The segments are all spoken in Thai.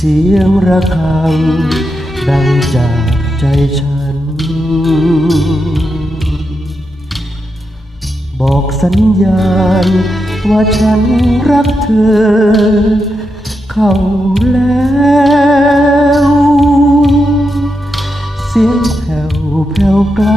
เสียงระฆัง ดังจากใจฉัน บอกสัญญาณว่าฉันรักเธอ เข้าแล้ว เสียงแผ่วแผ่วไกล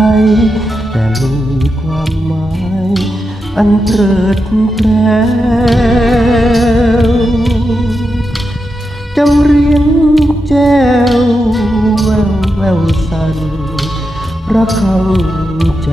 แต่มีความหมาย อันเตริดแปรว จำเรียงแจ้วแววแววสันรักเข้าใจ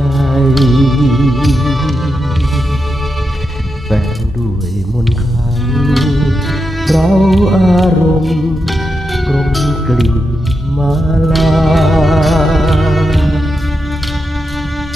แฝงด้วยมนคลังเราอารมณ์กลมกลิ่นมาลา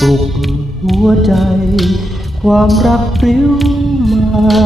ปลุกหัวใจ ความรักปริ้วมา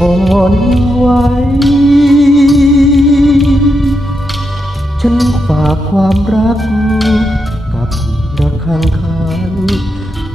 อ่อนไหว ฉันฝากความรัก กับระฆังคาน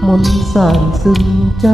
มนต์สานซึ้งใจ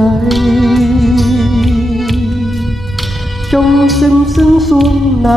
จงซึ้งซึ้งสูงใน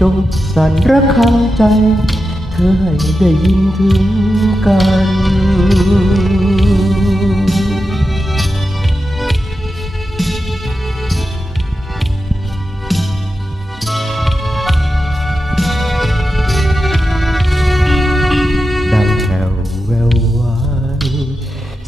จงสั่นระคังใจ เธอให้ได้ยินถึงกัน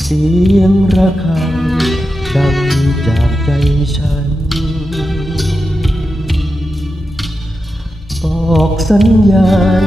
เสียงระฆังดังจากใจฉัน บอกสัญญาณ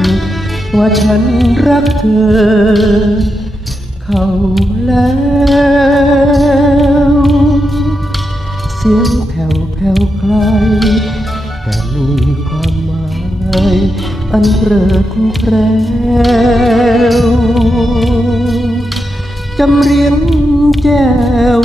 ว่าฉันรักเธอ เข้าแล้วเสียงแผ่วแผ่วคลายแต่มีความหมาย อันเริดแปรำเรียงแจ้ว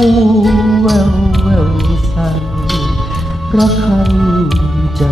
แววแววสั่นระคังใจ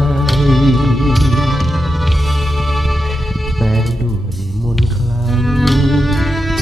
แฝงด้วยมนต์คลัง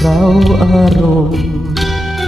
เราอารมณ์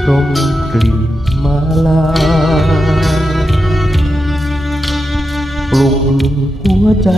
รมกลิ่นมาลา ปลุกหัวใจ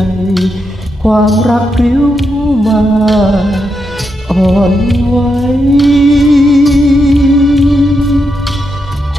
ความรักริ้วมา อ่อนไหว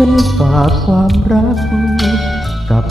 ฉันฝากความรัก กับ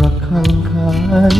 ระฆังคาน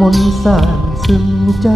มนสานซึ้งใจ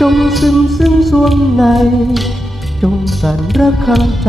จงซึมซึ้งสวงใน จงสั่นระฆังใจ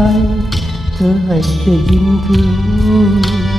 เธอให้ได้ยินถึง